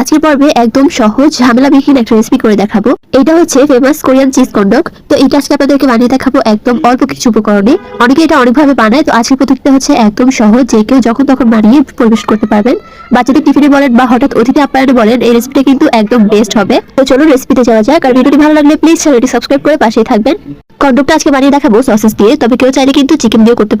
আজকের পর্বে একদম সহজ, ঝামেলাবিহীন একটা রেসিপি করে দেখাবো। এটা হচ্ছে ফেমাস কোরিয়ান চিজ কন্ডক তো এটা আজকে আপনাদেরকে বানিয়ে দেখাবো একদম অল্প কিছু উপকরণে। অনেকে এটা অনেকভাবে বানায়, তো আজকের পদ্ধতিটা হচ্ছে একদম সহজ। যে কেউ যখন তখন বানিয়ে পরিবেশ করতে পারবেন। বাচ্চাদের টিফিনে বলেন বা হঠাৎ অতিথি আপ্যায়নে বলেন, এই রেসিপিটা কিন্তু একদম বেস্ট হবে। তো চলুন রেসিপিতে যাওয়া যাক। আর ভিডিওটি ভালো লাগলে প্লিজ চ্যানেলটি সাবস্ক্রাইব করে পাশেই থাকবেন। কন্ডকটা আজকে বানিয়ে দেখাবো সসেস দিয়ে, তবে কেউ চাইলে কিন্তু চিকেন দিয়েও করতে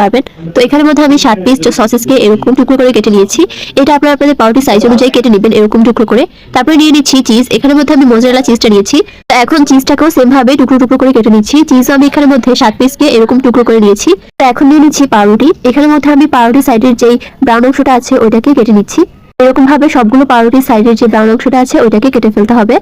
পারবেন। তো এখানের মধ্যে আমি সাত পিস সসেসকে এরকম টুকরো করে কেটে নিয়েছি। এটা আপনারা আপনাদের পাউটি সাইজ অনুযায়ী কেটে নেবেন এরকম টুকরো করে। তারপরে নিয়ে নিচ্ছি চিজ এখানের মধ্যে আমি মোজারেলা চিজটা নিয়েছি। এখন চিজটাকেও সেম ভাবে টুকরো টুকরো করে কেটে নিচ্ছি। চিজ আমি এখানের মধ্যে ষাট পিসকে এরকম টুকরো করে নিয়েছি। তো এখন নিয়ে নিচ্ছি পাউরুটি। এখানের মধ্যে আমি পাউরুটি সাইডের যেই ব্রাউন অংশটা আছে ওইটাকে কেটে নিচ্ছি। এরকম ভাবে সবগুলো পাউরুটির সাইডের যে ব্রাউন অংশটা আছে ওইটাকে কেটে ফেলতে হবে।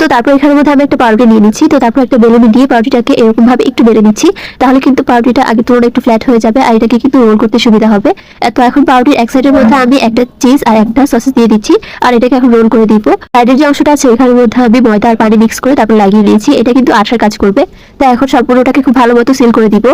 তো তারপর এখানের মধ্যে আমি একটা পাউরুটি নিয়ে নিচ্ছি। তো তারপর একটা বেলুনি দিয়ে পাউরুটিটাকে এরকম ভাবে একটু বেলে নিচ্ছি। তাহলে কিন্তু পাউরুটিটা আগে তুলনায় একটু ফ্ল্যাট হয়ে যাবে আর এটাকে কিন্তু রোল করতে সুবিধা হবে। তো এখন পাউরুটির এক সাইডের মধ্যে আমি একটা চিজ আর একটা সসেস দিয়ে দিচ্ছি আর এটাকে এখন রোল করে দিব। সাইডের যে অংশটা আছে এখানের মধ্যে আমি ময়দা আর পানি মিক্স করে তারপর লাগিয়ে নিয়েছি এটা কিন্তু আঠার কাজ করবে। তাই এখন সম্পূর্ণটাকে খুব ভালো মতো সিল করে দিব।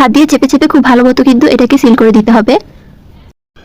হাত দিয়ে চেপে চেপে খুব ভালো মতো কিন্তু এটাকে সিল করে দিতে হবে।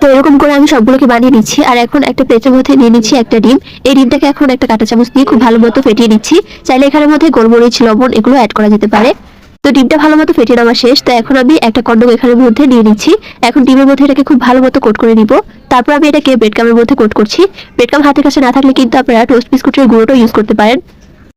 তো এরকম করে আমি সবগুলোকে বানিয়ে নিচ্ছি। আর এখন একটা প্লেটের মধ্যে নিয়ে নিচ্ছি একটা ডিম। এই ডিমটাকে এখন একটা কাঁটা চামচ দিয়ে খুব ভালো মতো ফেটিয়ে নিচ্ছি। চাইলে এখানের মধ্যে গোলমরিচ, লবণ এগুলো অ্যাড করা যেতে পারে। তো ডিমটা ভালো মতো ফেটিয়ে নেওয়া শেষ। তো এখন আমি একটা কন্ডম এখানের মধ্যে নিয়ে নিচ্ছি। এখন ডিমের মধ্যে এটাকে খুব ভালো মতো কোট করে নিব। তারপর আমি এটাকে ব্রেড কামের মধ্যে কোট করছি। ব্রেড কাম হাতের কাছে না থাকলে কিন্তু আপনারা টোস্ট বিস্কুটের গুঁড়োটা ইউজ করতে পারেন।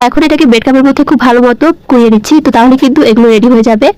এখন এটাকে ব্রেড কামের মধ্যে খুব ভালো মতো কুড়িয়ে নিচ্ছি। তো তাহলে কিন্তু এগুলো রেডি হয়ে যাবে।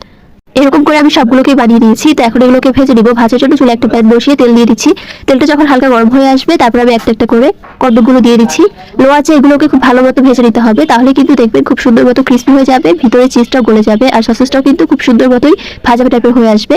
এরকম করে আমি সবগুলোকে বানিয়ে নিয়েছি তো এখন এগুলোকে ভেজে নিব। ভাজার জন্য চুলে একটা প্যান বসিয়ে তেল দিয়ে দিচ্ছি। তেলটা যখন হালকা গরম হয়ে আসবে, তারপর আমি একটা একটা করে কর্নগুলো দিয়ে দিচ্ছি। লো আছে এগুলোকে খুব ভালো মতো ভেজে নিতে হবে। তাহলে কিন্তু দেখবেন খুব সুন্দর মতো ক্রিস্পি হয়ে যাবে, ভিতরে চিজটাও গলে যাবে, আর সসেসটাও কিন্তু খুব সুন্দর মতোই ভাজা টাইপের হয়ে আসবে।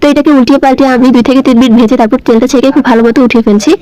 তো এটাকে উল্টিয়ে পাল্টিয়ে আমি দুই থেকে তিন মিনিট ভেজে তারপর তেলটা ছেঁকে খুব ভালো মতো উঠিয়ে ফেলছি।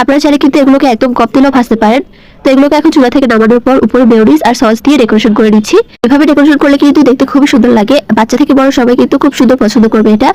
আপনারা চাইলে কিন্তু এগুলোকে একদম কম তেলেও ভাজতে পারেন। তো এগুলোকে এখন চুলা থেকে নামানোর পর উপরে মেয়োনিজ আর সস দিয়ে ডেকোরেশন করে নিচ্ছি। এভাবে ডেকোরেশন করলে কিন্তু দেখতে খুবই সুন্দর লাগে। বাচ্চা থেকে বড় সবাই কিন্তু খুব সুন্দর পছন্দ করবে এটা।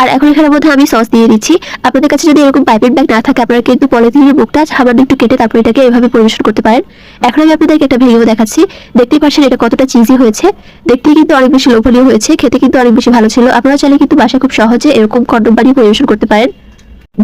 আর এখন এখানের মধ্যে আমি সস দিয়ে দিচ্ছি। আপনাদের কাছে যদি এরকম পাইপের ব্যাগ না থাকে, আপনারা কিন্তু পলিথিনের মুখটা সামান্য একটু কেটে তারপর এটাকে এভাবে পরিবেশন করতে পারেন। এখন আমি আপনাদেরকে একটা ভিডিও দেখাচ্ছি। দেখতেই পাচ্ছেন এটা কতটা চিজি হয়েছে। দেখতে কিন্তু অনেক বেশি লোভনীয় হয়েছে। খেতে কিন্তু অনেক বেশি ভালো ছিল। আপনারা চাইলে কিন্তু বাসায় খুব সহজে এরকম কন্ডম বানিয়ে পরিবেশন করতে পারেন।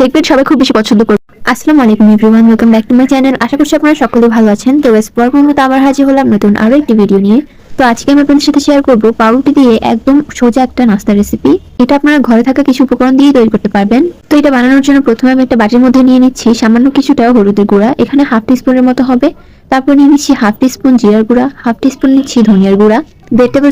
দেখবেন সবাই খুব বেশি পছন্দ করবে। আসসালামু আলাইকুম everyone welcome back to my channel আশা করছি আপনারা সকলে ভালো আছেন। তো পরপর মতো আবার হাজির হলাম নতুন আরও একটি ভিডিও নিয়ে। তো আজকে আমি আপনাদের সাথে শেয়ার করব পাউরুটি দিয়ে একদম সোজা একটা নাস্তার রেসিপি এটা আপনারা ঘরে থাকা কিছু উপকরণ দিয়ে তৈরি করতে পারবেন। তো এটা বানানোর জন্য প্রথমে আমি একটা বাটির মধ্যে নিয়ে নিচ্ছি সামান্য কিছুটা হলুদের গুঁড়া। এখানে হাফ টিস্পুনের মতো হবে। তারপর নিয়ে নিচ্ছি হাফ টিস্পুন জিরার গুঁড়া হাফ টিস্পুন নিচ্ছি ধনিয়ার গুঁড়া। দেড় টেবিল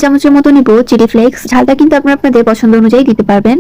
চামচের মতো নিব চিলি ফ্লেক্স ঝালটা কিন্তু আপনারা আপনাদের পছন্দ অনুযায়ী দিতে পারবেন।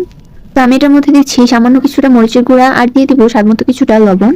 তো আমি এটার মধ্যে দিচ্ছি সামান্য কিছুটা মরিচের গুঁড়া আর দিয়ে দিব স্বাদ মতো কিছুটা লবণ।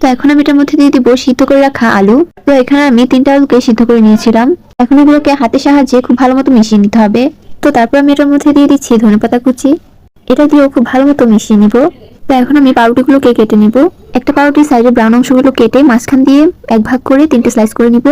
তো এখন আমি এটার মধ্যে দিয়ে দিব সিদ্ধ করে রাখা আলু। তো এখানে আমি তিনটা আলুকে সিদ্ধ করে নিয়েছিলাম। এখন এগুলোকে হাতের সাহায্যে খুব ভালো মতো মিশিয়ে নিতে হবে। তো তারপর আমি এটার মধ্যে দিয়ে দিচ্ছি ধনেপাতা কুচি। এটা দিয়েও খুব ভালো মতো মিশিয়ে নিব। তো এখন আমি পাউরুটিগুলোকে কেটে নিব। একটা পাউরুটির সাইডে ব্রাউন অংশগুলো কেটে মাঝখান দিয়ে এক ভাগ করে তিনটে স্লাইস করে নিব।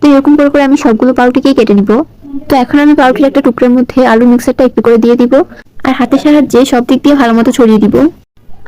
তো এরকম করে করে আমি সবগুলো পাউরুটিকেই কেটে নিব। তো এখন আমি পাউরুটির একটা টুকরার মধ্যে আলু মিক্সারটা একটু করে দিয়ে দিব। আর হাতের সাহায্যে সব দিক দিয়ে ভালো মতো ছড়িয়ে দিব।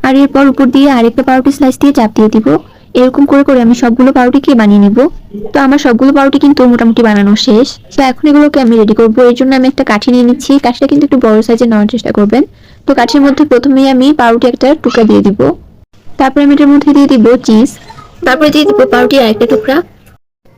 আর এরপর উপর দিয়ে আরেকটা পাউরুটি স্লাইস দিয়ে চাপ দিয়ে দিব। এরকম করে করে আমি সবগুলো পাউরুটিকে বানিয়ে নিব। তো আমার সবগুলো পাউরুটি কিন্তু মোটামুটি বানানো শেষ। তো এখন এগুলোকে আমি রেডি করব। এর জন্য আমি একটা কাঠি নিয়ে নিচ্ছি। কাঠিটা কিন্তু একটু বড় সাইজে নেওয়ার চেষ্টা করবেন। তো কাঠির মধ্যে প্রথমেই আমি পাউরুটি একটা টুকরা দিয়ে দিব। তারপরে আমি এটার মধ্যে দিয়ে দিব চিজ তারপরে দিয়ে দিব পাউরুটির আরেকটা টুকরা।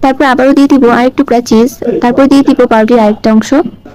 তারপর আবারও দিয়ে দিব আরেক টুকরা চিজ তারপর দিয়ে দিব পাউরুটির আরেকটা অংশ।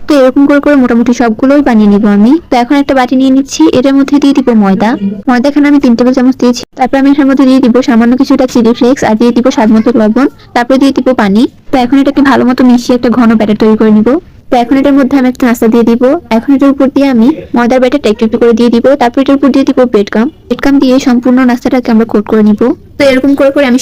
তো এরকম করে করে মোটামুটি সবগুলোই বানিয়ে নিব আমি। তো এখন একটা বাটি নিয়ে নিচ্ছি, এটার মধ্যে দিয়ে দিব ময়দা। ময়দা এখানে আমি তিন টেবিল চামচ দিয়েছি। তারপর আমি এটার মধ্যে দিয়ে দিব সামান্য কিছুটা চিলি ফ্লেক্স আর দিয়ে দিব স্বাদ মতো লবণ। তারপর দিয়ে দিব পানি। তো এখন এটাকে ভালো মতো মিশিয়ে একটা ঘন ব্যাটার তৈরি করে নিব। তো এখন এটার মধ্যে আমি একটা নাস্তা দিয়ে দিব। এখন এটার উপর দিয়ে আমি ময়দার ব্যাটারটা একটু একটু করে দিয়ে দিব। তারপর এটার উপর দিয়ে দিব ব্রেড কাম ব্রেড কাম দিয়ে সম্পূর্ণ নাস্তাটাকে আমরা কোট করে নিব। তো এরকম করে করে আমি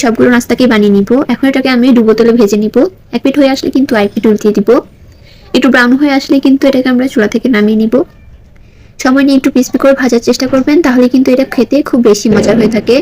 সবগুলো নাস্তাকে বানিয়ে নিব। এখন এটাকে আমি ডুবো তেলে ভেজে নিব। এক পিঠ হয়ে আসলে কিন্তু আরেক পিঠ উল্টিয়ে দিব। একটু ব্রাউন হয়ে আসলে কিন্তু এটাকে আমরা চুলা থেকে নামিয়ে নিব। সময় নিয়ে একটু ক্রিস্পি করে ভাজার চেষ্টা করবেন, তাহলে কিন্তু এটা খেতে খুব বেশি মজার হয়ে থাকে।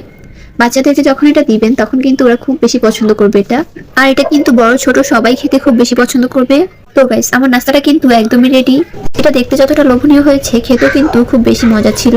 বাচ্চাদেরকে যখন এটা দিবেন, তখন কিন্তু ওরা খুব বেশি পছন্দ করবে এটা। আর এটা কিন্তু বড়, ছোট, সবাই খেতে খুব বেশি পছন্দ করবে। তো গাইস আমার নাস্তাটা কিন্তু একদমই রেডি এটা দেখতে যতটা লোভনীয় হয়েছে, খেতেও কিন্তু খুব বেশি মজা ছিল।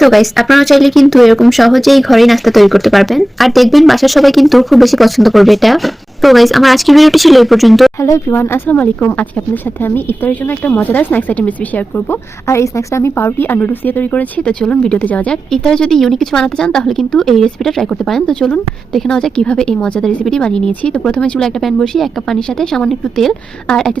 তো গাইস আপনারা চাইলে কিন্তু এরকম সহজেই ঘরেই নাস্তা তৈরি করতে পারবেন। আর দেখবেন বাসার সবাই কিন্তু খুব বেশি পছন্দ করবে এটা। তো গাইজ আমার আজকের ভিডিওটি ছিল এই পর্যন্ত। হ্যালো এভরিওয়ান আসসালামু আলাইকুম। আজকে আপনাদের সাথে আমি ইফতারের জন্য একটা মজাদার স্ন্যাক্স আইটেম রেসিপি শেয়ার করব। আর এই স্ন্যাক্সটা আমি পাউরুটি আর নুডলস দিয়ে তৈরি করেছি, তো চলুন ভিডিওতে যাওয়া যাক। ইফতারে যদি ইউনিক কিছু বানাতে চান, তাহলে কিন্তু এই রেসিপিটা ট্রাই করতে পারেন। তো চলুন দেখে নেওয়া যাক কীভাবে এই মজাদার রেসিপিটি বানিয়ে নিয়েছি। তো প্রথমে চুলা একটা প্যান বসিয়ে এক কাপ পানির সাথে সামান্য একটু তেল আর একটা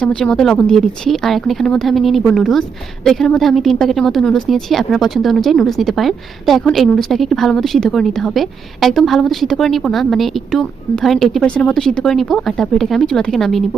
চামচের মতো লবণ দিয়ে দিচ্ছি। আর এখন এখানের মধ্যে আমি নিয়ে নিব নুডলস তো এখানের মধ্যে আমি তিন প্যাকেটের মতো নুডলস নিয়েছি। আপনার পছন্দ অনুযায়ী নুডলস নিতে পারেন। তো এখন এই নুডলসটাকে একটু ভালো মতো সিদ্ধ করে নিতে হবে। একদম ভালো মতো সিদ্ধ করে নিব না মানে একটু ধরেন এইটি পার্সেন্টের মতো সিদ্ধ করে নিব আর তারপর এটাকে আমি চুলা থেকে নামিয়ে নিব।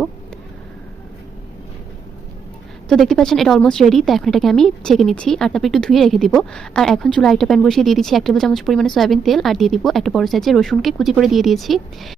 তো দেখতে পাচ্ছেন, এটা অলমোস্ট রেডি তো এখন এটাকে আমি ছেঁকে নিচ্ছি, আর তারপর একটু ধুয়ে রেখে দিব। আর এখন চুলা একটা প্যান বসিয়ে দিয়ে দিচ্ছি, এক টেবিল চামচ পরিমাণে সয়াবিন তেল, আর দিয়ে দিব একটা বড় সাইজের রসুনকে কুচি করে দিয়ে দিয়েছি।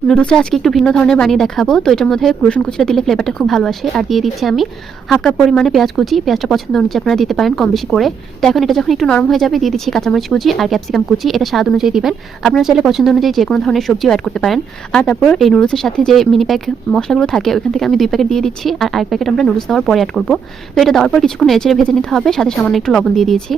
নুডলসটা আজকে একটু ভিন্ন ধরনের বানিয়ে দেখাবো, তো এটার মধ্যে রসুন কুচিটা দিলে ফ্লেভারটা খুব ভালো আসে। আর দিয়ে দিচ্ছি আমি হাফ কাপ পরিমাণে পেঁয়াজ কুচি, পেঁয়াজটা পছন্দ অনুযায়ী আপনারা দিতে পারেন কম বেশি করে। তো এখন এটা যখন একটু নরম হয়ে যাবে, দিয়ে দিচ্ছি কাঁচামরিচ কুচি আর ক্যাপসিকাম কুচি, এটা স্বাদ অনুযায়ী দিবেন। আপনারা চাইলে পছন্দ অনুযায়ী যে কোনো ধরনের সবজিও অ্যাড করতে পারেন। আর তারপর এই নুডলসের সাথে যে মিনি প্যাক মশলাগুলো থাকে ওইখান থেকে আমি দুই প্যাকেট দিয়ে দিচ্ছি, আর এক প্যাকেট আমরা নুডলস দেওয়ার পরে অ্যাড করব। তো এটা দেওয়ার পর কিছুক্ষণ নেড়েচেড়ে ভেজে নিতে হবে, সাথে সামান্য একটু লবণ দিয়ে দিয়েছি।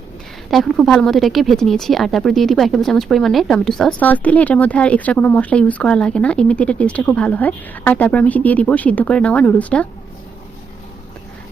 তো এখন খুব ভালো মতো এটাকে ভেজে নিয়েছি, আর তারপর দিয়ে দিব এক টেবিল চামচ পরিমাণে টমেটো সস। সস দিলে এটার মধ্যে আর এক্সট্রা কোনো মশলা ইউজ করা লাগে না, এমনিতে এটা টেস্টটা খুব ভালো হয়। আর তারপর আমি দিয়ে দিব সিদ্ধ করে নেওয়া নুডলসটা।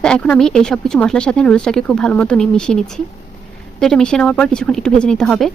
তো এখন আমি এই সব কিছু মশলার সাথে নুডলসটাকে খুব ভালো মতো মিশিয়ে নিচ্ছি। তো এটা মিশিয়ে নেওয়ার পর কিছুক্ষণ একটু ভেজে নিতে হবে।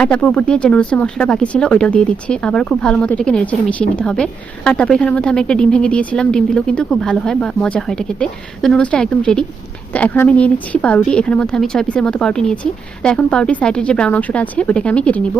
আর তারপর উপর দিয়ে যে নুডলসের মশলাটা বাকি ছিল, ওইটাও দিয়ে দিচ্ছি। আবার খুব ভালো মতো এটাকে নেড়েচেড়ে মিশিয়ে নিতে হবে। আর তারপর এখানের মধ্যে আমি একটা ডিম ভেঙে দিয়েছিলাম। ডিম দিলেও কিন্তু খুব ভালো হয় বা মজা হয় এটা খেতে। তো নুডলসটা একদম রেডি তো এখন আমি নিয়ে নিচ্ছি পাউরুটি। এখানের মধ্যে আমি ছয় পিসের মতো পাউরুটি নিয়েছি। তো এখন পাউরুটির সাইডের যে ব্রাউন অংশটা আছে, ওইটাকে আমি কেটে নিব।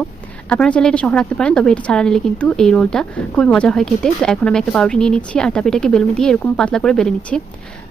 আপনারা চাইলে এটা সহ রাখতে পারেন, তবে এটা ছাড়া নিলে কিন্তু এই রোলটা খুবই মজা হয় খেতে। তো এখন আমি একটা পাউরুটি নিয়ে নিচ্ছি, আর তারপর এটাকে বেলুন দিয়ে এরকম পাতলা করে বেলে নিচ্ছি।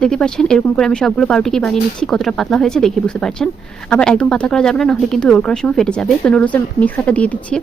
দেখতে পাচ্ছেন, এরকম করে আমি সবগুলো পাউরুটিকে বানিয়ে নিচ্ছি। কতটা পাতলা হয়েছে দেখে বুঝতে পারছেন। আবার একদম পাতলা করা যাবে না, নাহলে কিন্তু রোল করার সময় ফেটে যাবে। তো নুডলসের মিক্সারটা দিয়ে দিচ্ছি।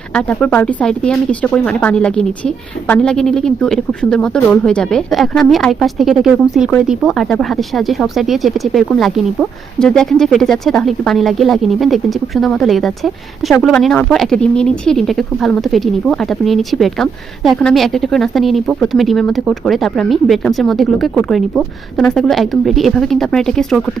আর তারপর পাউরুটি সাইড দিয়ে আমি কিছুটা পরিমাণে পানি লাগিয়ে নিচ্ছি। পানি লাগিয়ে নিলে কিন্তু এটা খুব সুন্দর মতো রোল হয়ে যাবে। তো এখন আমি আরেক পাশ থেকে এটাকে এরকম সিল করে দিব আর তারপর হাতের সাহায্যে সব সাইড দিয়ে চেপে চেপে এরকম লাগিয়ে নিব। যদি দেখেন যে ফেটে যাচ্ছে তাহলে একটু পানি লাগিয়ে লাগিয়ে নেবেন। দেখবেন যে খুব সুন্দর মতো লেগে যাচ্ছে। তো সবগুলো বানিয়ে নেওয়ার পর একটা ডিম নিয়ে নিচ্ছি। ডিমটাকে খুব ভালো মতো ফেটিয়ে নিব। আর তারপর নিয়ে নিচ্ছি ব্রেড কাম তো এখন আমি একটা একটা করে নাস্তা নিয়ে নিব। প্রথমে ডিমের মধ্যে কোট করে তারপর আমি ব্রেড কামসের মধ্যে এগুলোকে কোট করে নিব। তো নাস্তাগুলো একদম রেডি এভাবে কিন্তু আপনারা এটাকে স্টোর করতে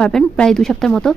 পারবেন প্রায় দুই সপ্তাহের মতো।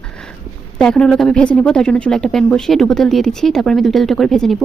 তো এখন এগুলোকে আমি ভেজে নিব, তার জন্য চুলা একটা প্যান বসিয়ে ডুবো তেল দিয়ে দিচ্ছি, তারপর আমি দুটো দুটো করে ভেজে নিব।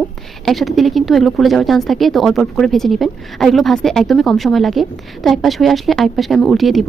একসাথে দিলে কিন্তু এগুলো খুলে যাওয়ার চান্স থাকে, তো অল্প অল্প করে ভেজে নেবেন। আর এগুলো ভাজতে একদমই কম সময় লাগে। তো এক পাশ হয়ে আসলে আরেক পাশকে আমি উল্টিয়ে দিব।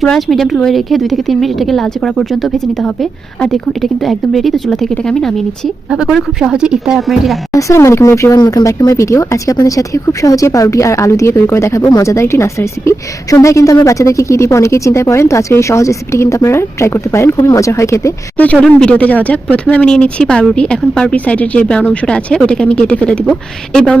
চুলা আঁচ মিডিয়াম টু লোয়ে রেখে দুই থেকে তিন মিনিট এটাকে লালচে করা পর্যন্ত ভেজে নিতে হবে। আর দেখুন, এটা কিন্তু একদম রেডি তো চুলা থেকে এটাকে আমি নামিয়ে নিচ্ছি। ভাবে করে খুব সহজে ইফতার আপনার এটি রাখতে আসসালামু আলাইকুম everyone welcome back to my video আজকে আপনাদের সাথে খুব সহজে পাউরুটি আর আলু দিয়ে তৈরি করে দেখাবো, মজাদার একটি নাস্তা রেসিপি সন্ধ্যায় কিন্তু আমরা বাচ্চাদেরকে কি দিব অনেকেই চিন্তায় পড়েন, তো আজকে এই সহজ রেসিপিটি কিন্তু আপনারা ট্রাই করতে পারেন, খুবই মজা হয় খেতে। তো চলুন ভিডিওতে যাওয়া যাক। প্রথমে আমি নিয়ে নিচ্ছি পাউরুটি। এখন পাউরুটি সাইডের যে ব্রাউন অংশটা আছে ওটাকে আমি কেটে ফেলে দিব। এই ব্রাউন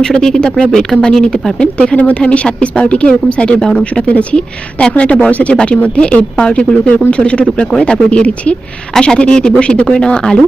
অংশটা দিয়ে কিন্তু আপনারা ব্রেড কাম বানিয়ে নিতে পারবেন। তো এখানের মধ্যে আমি সাত পিস পাউরুটিকে এরকম সাইডের ব্রাউন অংশটা ফেলেছি। তো এখন একটা বড় সাইজের বাটির মধ্যে এই পাউরুটিগুলোকে এরকম ছোট ছোট টুকরা করে তারপর দিয়ে দিচ্ছি। আর সাথে দিয়ে দিব সিদ্ধ করে নেওয়া আলু।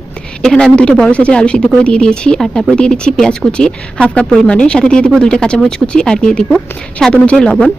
এখানে আমি দুইটা বড় সাইজের আলু সিদ্ধ করে দিয়ে দিয়েছি। আর তারপর দিয়ে দিচ্ছি পেঁয়াজ কুচি, হাফ কাপ পরিমাণে। সাথে দিয়ে দিব দুইটা কাঁচামরিচ কুচি আর দিয়ে দিব স্বাদ অনুযায়ী লবণ।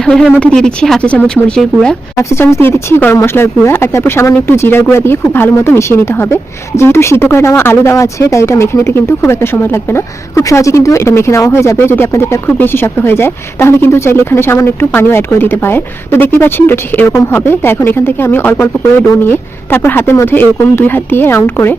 এখন এখানের মধ্যে দিয়ে দিচ্ছি হাফ চা চামচ মরিচের গুঁড়া, হাফ চা চামচ দিয়ে দিচ্ছি গরম মশলার গুঁড়া, আর তারপর সামান্য একটু জিরার গুঁড়া দিয়ে খুব ভালো মতো মিশিয়ে নিতে হবে। যেহেতু সিদ্ধ করে নেওয়া আলু দেওয়া আছে, তাই এটা মেখে নিতে কিন্তু খুব একটা সময় লাগবে না। খুব সহজে কিন্তু এটা মেখে নেওয়া হয়ে যাবে, যদি আপনাদের এটা খুব বেশি শক্ত হয়ে যায়, তাহলে কিন্তু চাইলে এখানে সামান্য একটু পানিও অ্যাড করে দিতে পারে তো দেখতে পাচ্ছেন, এটা ঠিক এরকম হবে। তো এখন এখান থেকে আমি অল্প অল্প করে ডো নিয়ে, তারপর হাতের মধ্যে এরকম দুই হাত দিয়ে রাউন্ড করে,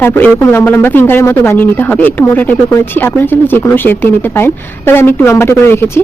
তারপর এরকম লম্বা লম্বা ফিঙ্গারের মতো বানিয়ে নিতে হবে। একটু মোটা টাইপের করেছি, আপনারা চাইলে যে কোনো শেপ দিয়ে নিতে পারেন। তবে আমি একটু লম্বাটা করে রেখেছি।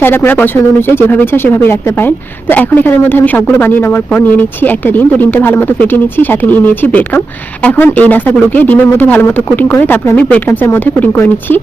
চাইলে আপনারা পছন্দ অনুযায়ী যেভাবে ইচ্ছা সেভাবে রাখতে পারেন। তো এখন এখানের মধ্যে আমি সবগুলো বানিয়ে নেওয়ার পর নিয়ে নিচ্ছি একটা ডিম। তো ডিমটা ভালো মতো ফেটে নিচ্ছি, সাথে নিয়ে নিয়েছি ব্রেড কাম এখন এই নাস্তাগুলোকে ডিমের মধ্যে ভালো মতো কোটিং করে তারপর আমি ব্রেড কামসের মধ্যে কোটিং করে নিচ্ছি।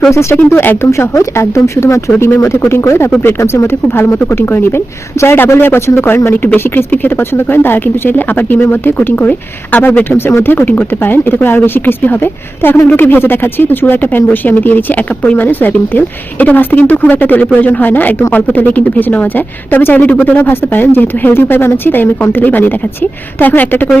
প্রসেসটা কিন্তু একদম সহজ, একদম শুধুমাত্র ডিমের মধ্যে কোটিং করে, তারপর ব্রেড কামসের মধ্যে খুব ভালো মতো কোটিং করে নেবেন। যারা ডাবল লেয়ার পছন্দ করেন মানে একটু বেশি ক্রিস্পি খেতে পছন্দ করেন, তারা কিন্তু চাইলে আবার ডিমের মধ্যে কোটিং করে, আবার ব্রেড কামসের মধ্যে কোটিং করতে পারেন। এতে করে আরও বেশি ক্রিস্পি হবে। তো এখন এগুলোকে ভেজে দেখাচ্ছি। তো চুলা একটা প্যান বসিয়ে আমি দিয়ে দিচ্ছি এক কাপ পরিমাণে সয়াবিন তেল। এটা ভাজতে কিন্তু খুব একটা তেলের প্রয়োজন হয় না, একদম অল্প তেলে কিন্তু ভেজে নেওয়া যায়। তবে চাইলে ডুবো তেলেও ভাজতে পারেন, যেহেতু হেলদি উপায় বানাচ্ছি, তাই আমি কম তেলেই বানিয়ে দেখাচ্ছি। তো এখন একটা একটা করে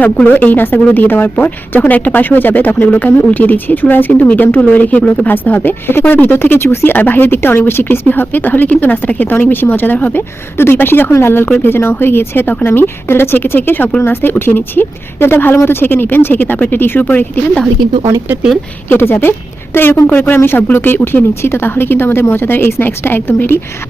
সবগুলো, এই নাস্তাগুলো দিয়ে দেওয়ার পর, যখন একটা পাশ হয়ে যাবে, তখন এগুলোকে আমি উল্টিয়ে দিচ্ছি। চুলা আঁচ কিন্তু মিডিয়াম টু লো রেখে এগুলোকে ভাজতে হবে। এতে করে ভিতর থেকে জুসি আর বাইরের দিকটা অনেক বেশি ক্রিস্পি হবে, তাহলে কিন্তু নাস্তাটা খেতে অনেক বেশি মজাদার হবে। তো দুই পাশে যখন লাল লাল করে ভেজে নেওয়া হয়ে গিয়েছে, তখন আমি তেলটা ছেঁকে ছেঁকে সবগুলো নাস্তায় উঠিয়ে নিচ্ছি। তেলটা ভালো মতো ছেঁকে নেবেন, ছেঁকে তারপর একটা টিস্যুর উপর রেখে দিবেন, তাহলে কিন্তু অনেকটা তেল কেটে যাবে। তো এরকম করে করে আমি সবগুলোকে উঠিয়ে নিচ্ছি, তো তাহলে কিন্তু আমাদের মজাদার এই স্ন্যাক্সটা একদম রেডি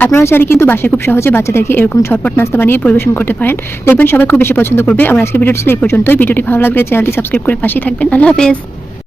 আপনারা চাইলে কিন্তু বাসায় খুব সহজে বাচ্চাদেরকে এরকম ঝটপট নাস্তা বানিয়ে পরিবেশন করতে পারেন। দেখবেন সবাই খুব বেশি পছন্দ করবে। আমার আজকে ভিডিওটি ছিল এই পর্যন্তই। ভিডিওটি ভালো লাগলে চ্যানেলটি সাবস্ক্রাইব করে পাশেই থাকবেন। আল্লাহ হাফেজ।